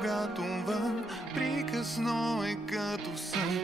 когато вън Прикъсно е като сън.